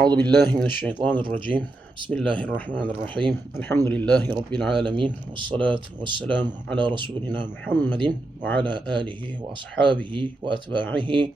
Euzu billahi mineşşeytanirracim. Bismillahirrahmanirrahim. Elhamdülillahi rabbil alamin. Ves salatu vesselam ala rasulina Muhammedin ve ala alihi ve ashabihi ve etba'ihi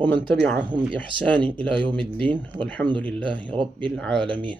ve men tebi'ahum bi ihsanin ila yevmiddin. Velhamdülillahi rabbil alamin.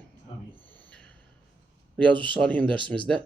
Riyazu Salihin dersimizde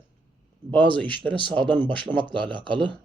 bazı işlere sağdan başlamakla alakalı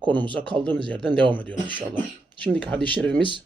konumuza kaldığımız yerden devam ediyoruz inşallah. Şimdiki hadis-i şerifimiz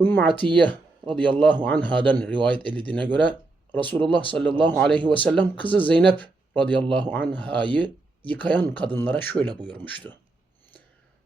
Ümmü Atiye radıyallahu anhadan rivayet edildiğine göre Resulullah sallallahu aleyhi ve sellem kızı Zeynep radıyallahu anhayı yıkayan kadınlara şöyle buyurmuştu.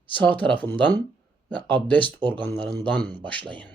Sağ tarafından ve abdest organlarından başlayın.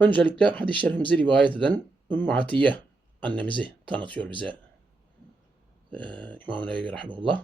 Öncelikle hadis-i şerifimizi rivayet eden Ümmü Atiye annemizi tanıtıyor bize ee, İmam Nevevi Rahimullah.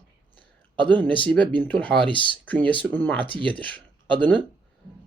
Adı Nesibe Bintul Haris. Künyesi Ümmü Atiye'dir. Adını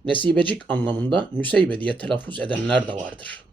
Nesibecik anlamında Nüseybe diye telaffuz edenler de vardır.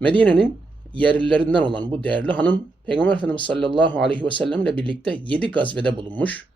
Medine'nin yerlilerinden olan bu değerli hanım Peygamber Efendimiz sallallahu aleyhi ve sellem ile birlikte yedi gazvede bulunmuş.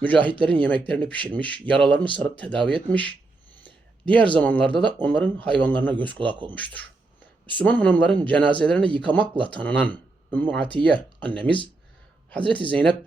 Mücahitlerin yemeklerini pişirmiş, yaralarını sarıp tedavi etmiş. Diğer zamanlarda da onların hayvanlarına göz kulak olmuştur. Müslüman hanımların cenazelerini yıkamakla tanınan Ümmü Atiye annemiz Hazreti Zeynep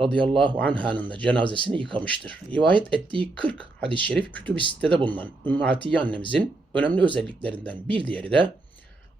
radıyallahu anh'ın da cenazesini yıkamıştır. Rivayet ettiği 40 hadis-i şerif kütüb-i sitede bulunan Ümmü annemizin önemli özelliklerinden bir diğeri de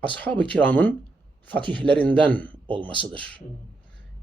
ashab-ı kiramın fakihlerinden olmasıdır.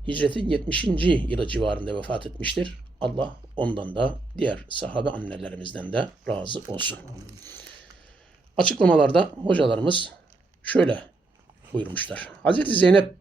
Hicretin 70. yılı civarında vefat etmiştir. Allah ondan da diğer sahabe annelerimizden de razı olsun. Açıklamalarda hocalarımız şöyle buyurmuşlar. Hazreti Zeynep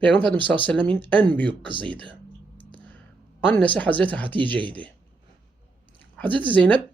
Peygamber Efendimiz sallallahu aleyhi ve sellemin en büyük kızıydı. Annesi Hazreti Hatice'ydi. Hazreti Zeynep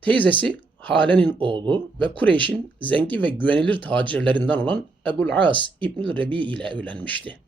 teyzesi Hale'nin oğlu ve Kureyş'in zengin ve güvenilir tacirlerinden olan Ebul As İbnül Rebi ile evlenmişti.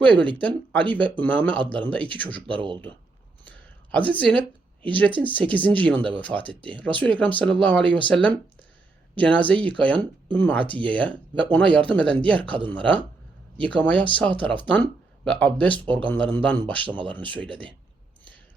Bu evlilikten Ali ve Ümame adlarında iki çocukları oldu. Hazreti Zeynep hicretin 8. yılında vefat etti. Resul-i Ekrem sallallahu aleyhi ve sellem cenazeyi yıkayan Ümmü Atiye'ye ve ona yardım eden diğer kadınlara yıkamaya sağ taraftan ve abdest organlarından başlamalarını söyledi.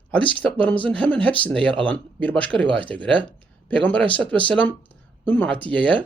Hadis kitaplarımızın hemen hepsinde yer alan bir başka rivayete göre Peygamber Aleyhisselatü Vesselam Ümmü Atiye'ye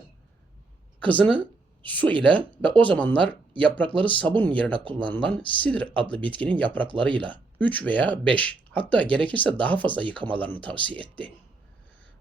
kızını su ile ve o zamanlar yaprakları sabun yerine kullanılan sidir adlı bitkinin yapraklarıyla 3 veya 5 hatta gerekirse daha fazla yıkamalarını tavsiye etti.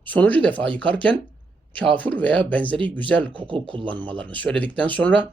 Sonuncu defa yıkarken kafur veya benzeri güzel koku kullanmalarını söyledikten sonra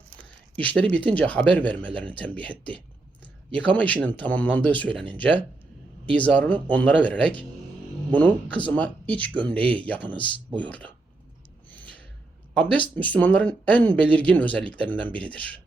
işleri bitince haber vermelerini tembih etti. Yıkama işinin tamamlandığı söylenince izarını onlara vererek bunu kızıma iç gömleği yapınız buyurdu. Abdest Müslümanların en belirgin özelliklerinden biridir.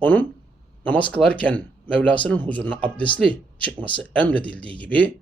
Onun namaz kılarken Mevlasının huzuruna abdestli çıkması emredildiği gibi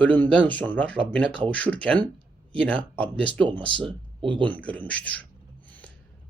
ölümden sonra Rabbine kavuşurken yine abdestli olması uygun görülmüştür.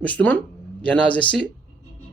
Müslüman cenazesi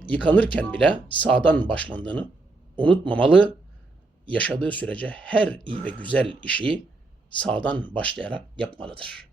yıkanırken bile sağdan başlandığını unutmamalı. Yaşadığı sürece her iyi ve güzel işi sağdan başlayarak yapmalıdır.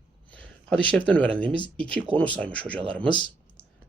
Hadis-i şeriften öğrendiğimiz iki konu saymış hocalarımız.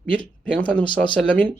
Bir, Peygamber Efendimiz sallallahu aleyhi ve sellemin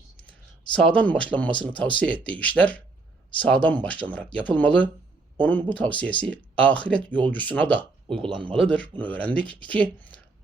sağdan başlanmasını tavsiye ettiği işler sağdan başlanarak yapılmalı. Onun bu tavsiyesi ahiret yolcusuna da uygulanmalıdır. Bunu öğrendik. İki,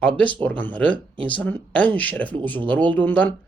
abdest organları insanın en şerefli uzuvları olduğundan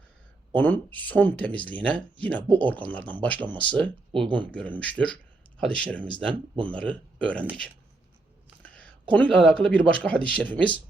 onun son temizliğine yine bu organlardan başlanması uygun görülmüştür. Hadis-i şerifimizden bunları öğrendik. Konuyla alakalı bir başka hadis-i şerifimiz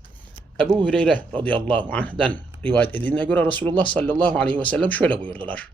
Ebu Hüreyre radıyallahu anh'den rivayet edildiğine göre Resulullah sallallahu aleyhi ve sellem şöyle buyurdular.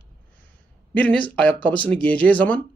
Biriniz ayakkabısını giyeceği zaman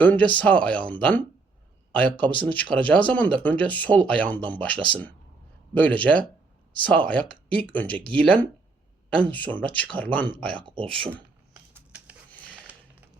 önce sağ ayağından, ayakkabısını çıkaracağı zaman da önce sol ayağından başlasın. Böylece sağ ayak ilk önce giyilen, en sonra çıkarılan ayak olsun.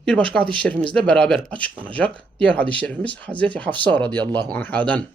Bir başka hadis-i şerifimizde beraber açıklanacak. Diğer hadis-i şerifimiz Hazreti Hafsa radıyallahu anhadan.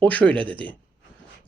O şöyle dedi.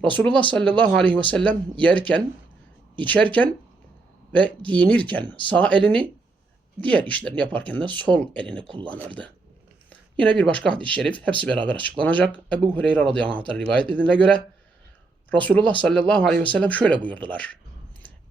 Resulullah sallallahu aleyhi ve sellem yerken, içerken ve giyinirken sağ elini, diğer işlerini yaparken de sol elini kullanırdı. Yine bir başka hadis-i şerif hepsi beraber açıklanacak. Ebu Hureyre radıyallahu anh'tan rivayet edildiğine göre Resulullah sallallahu aleyhi ve sellem şöyle buyurdular.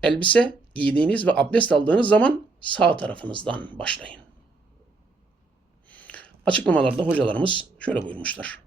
Elbise giydiğiniz ve abdest aldığınız zaman sağ tarafınızdan başlayın. Açıklamalarda hocalarımız şöyle buyurmuşlar.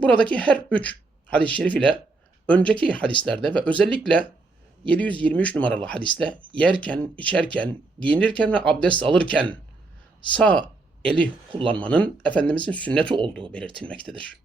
Buradaki her üç hadis-i şerif ile önceki hadislerde ve özellikle 723 numaralı hadiste yerken, içerken, giyinirken ve abdest alırken sağ eli kullanmanın Efendimizin sünneti olduğu belirtilmektedir.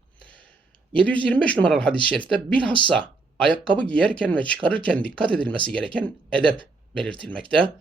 725 numaralı hadis-i şerifte bilhassa ayakkabı giyerken ve çıkarırken dikkat edilmesi gereken edep belirtilmekte.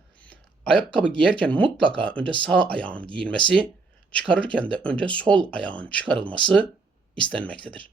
Ayakkabı giyerken mutlaka önce sağ ayağın giyilmesi, çıkarırken de önce sol ayağın çıkarılması istenmektedir.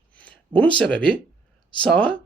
Bunun sebebi sağ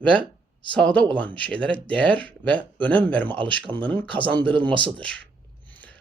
ve sağda olan şeylere değer ve önem verme alışkanlığının kazandırılmasıdır.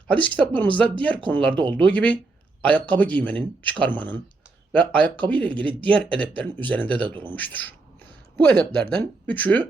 Hadis kitaplarımızda diğer konularda olduğu gibi ayakkabı giymenin, çıkarmanın ve ayakkabı ile ilgili diğer edeplerin üzerinde de durulmuştur. Bu edeplerden üçü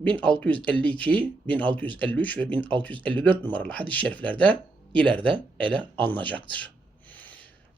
1652, 1653 ve 1654 numaralı hadis-i şeriflerde ileride ele alınacaktır.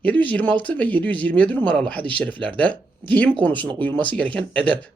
726 ve 727 numaralı hadis-i şeriflerde giyim konusuna uyulması gereken edep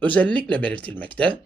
özellikle belirtilmekte.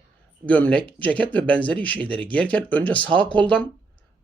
Gömlek, ceket ve benzeri şeyleri giyerken önce sağ koldan,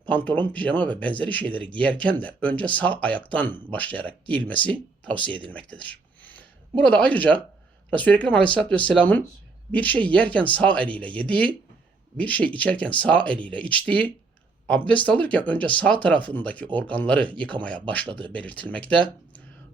pantolon, pijama ve benzeri şeyleri giyerken de önce sağ ayaktan başlayarak giyilmesi tavsiye edilmektedir. Burada ayrıca Resul-i Ekrem Aleyhisselatü Vesselam'ın bir şey yerken sağ eliyle yediği, bir şey içerken sağ eliyle içtiği, abdest alırken önce sağ tarafındaki organları yıkamaya başladığı belirtilmekte.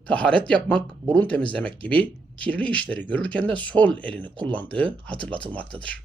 Taharet yapmak, burun temizlemek gibi kirli işleri görürken de sol elini kullandığı hatırlatılmaktadır.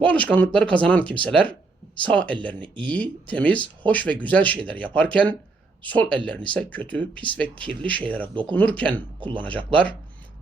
Bu alışkanlıkları kazanan kimseler sağ ellerini iyi, temiz, hoş ve güzel şeyler yaparken sol ellerini ise kötü, pis ve kirli şeylere dokunurken kullanacaklar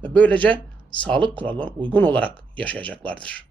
ve böylece sağlık kurallarına uygun olarak yaşayacaklardır.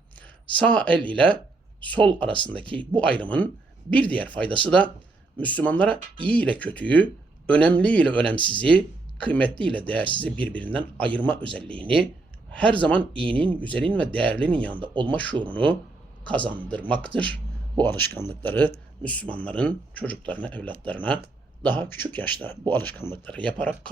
Sağ el ile sol arasındaki bu ayrımın bir diğer faydası da Müslümanlara iyi ile kötüyü, önemli ile önemsizi, kıymetli ile değersizi birbirinden ayırma özelliğini, her zaman iyinin, güzelin ve değerlinin yanında olma şuurunu kazandırmaktır. Bu alışkanlıkları Müslümanların çocuklarına, evlatlarına daha küçük yaşta bu alışkanlıkları yaparak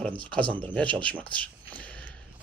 kazandırmaya çalışmaktır.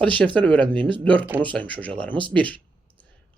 Hadis-i şeriften öğrendiğimiz dört konu saymış hocalarımız. Bir,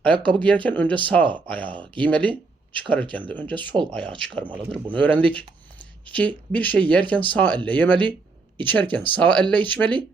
ayakkabı giyerken önce sağ ayağı giymeli, çıkarırken de önce sol ayağı çıkarmalıdır. Bunu öğrendik. İki, bir şey yerken sağ elle yemeli, içerken sağ elle içmeli,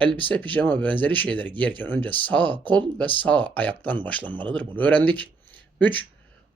elbise, pijama ve benzeri şeyleri giyerken önce sağ kol ve sağ ayaktan başlanmalıdır. Bunu öğrendik. Üç,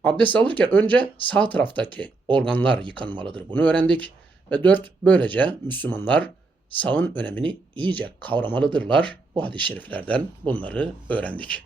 abdest alırken önce sağ taraftaki organlar yıkanmalıdır. Bunu öğrendik. Ve dört, böylece Müslümanlar sağın önemini iyice kavramalıdırlar. Bu hadis-i şeriflerden bunları öğrendik.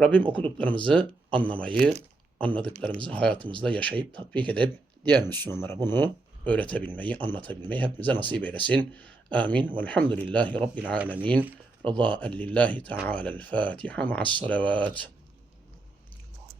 Rabbim okuduklarımızı anlamayı, anladıklarımızı hayatımızda yaşayıp tatbik edip diğer Müslümanlara bunu öğretebilmeyi, anlatabilmeyi hepimize nasip eylesin. Amin. Velhamdülillahi Rabbil alemin. Rızaen lillahi teala'l Fatiha ma'as salavat.